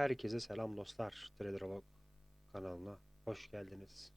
Herkese selam dostlar. Traderolog kanalına hoş geldiniz.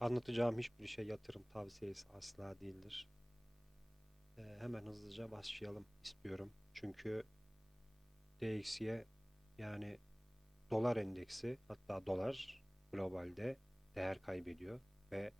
Anlatacağım hiçbir şey yatırım tavsiyesi asla değildir. Ee, hemen hızlıca başlayalım istiyorum. Çünkü DXY yani dolar endeksi hatta dolar globalde değer kaybediyor ve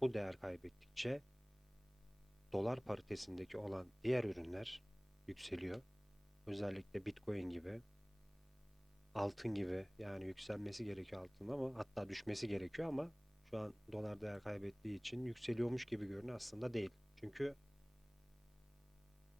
bu değer kaybettikçe dolar paritesindeki olan diğer ürünler yükseliyor. Özellikle Bitcoin gibi altın gibi yani yükselmesi gerekiyor altın ama hatta düşmesi gerekiyor ama şu an dolar değer kaybettiği için yükseliyormuş gibi görünüyor aslında değil. Çünkü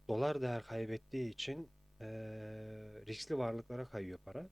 dolar değer kaybettiği için eee, riskli varlıklara kayıyor para.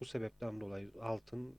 Bu sebepten dolayı altın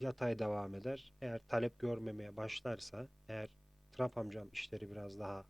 yatay devam eder. Eğer talep görmemeye başlarsa, eğer Trump amcam işleri biraz daha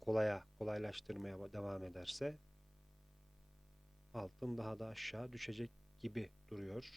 kolaya, kolaylaştırmaya devam ederse altın daha da aşağı düşecek gibi duruyor.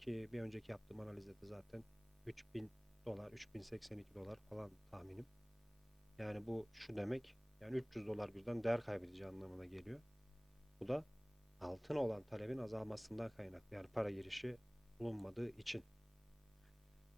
Ki bir önceki yaptığım analizde de zaten 3000 dolar, 3082 dolar falan tahminim. Yani bu şu demek, yani 300 dolar birden değer kaybedeceği anlamına geliyor. Bu da altına olan talebin azalmasından kaynaklı. Yani para girişi bulunmadığı için.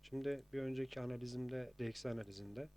Şimdi bir önceki analizimde, DX analizinde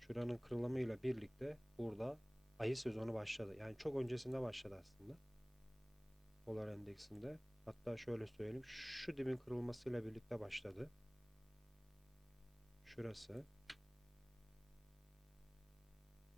şuranın kırılımıyla birlikte burada ayı sezonu başladı. Yani çok öncesinde başladı aslında dolar endeksinde. Hatta şöyle söyleyeyim. Şu dibin kırılmasıyla birlikte başladı. Şurası.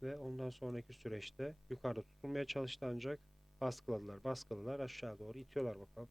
Ve ondan sonraki süreçte yukarıda tutulmaya çalıştı ancak baskıladılar. Baskıladılar. Aşağı doğru itiyorlar bakalım.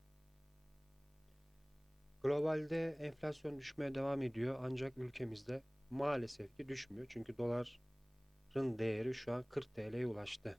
Globalde enflasyon düşmeye devam ediyor. Ancak ülkemizde maalesef ki düşmüyor. Çünkü doların değeri şu an 40 TL'ye ulaştı.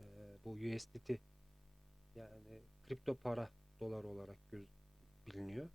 Ee, bu USDT yani kripto para dolar olarak göz biliniyor.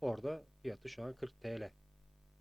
Orada fiyatı şu an 40 TL.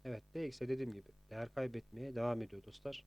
Evet DX'e dediğim gibi değer kaybetmeye devam ediyor dostlar.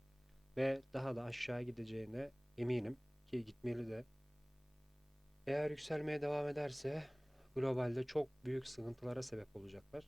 Ve daha da aşağı gideceğine eminim ki gitmeli de. Eğer yükselmeye devam ederse globalde çok büyük sıkıntılara sebep olacaklar.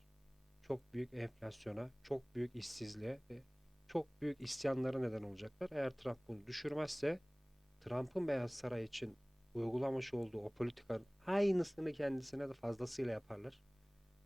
Çok büyük enflasyona, çok büyük işsizliğe ve çok büyük isyanlara neden olacaklar. Eğer Trump bunu düşürmezse Trump'ın Beyaz Saray için uygulamış olduğu o politikanın aynısını kendisine de fazlasıyla yaparlar.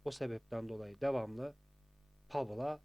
O sebepten dolayı devamlı Powell'a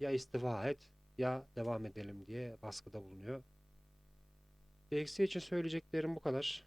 ya istifa et ya devam edelim diye baskıda bulunuyor. DXY için söyleyeceklerim bu kadar.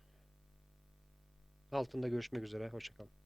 Altında görüşmek üzere. Hoşçakalın.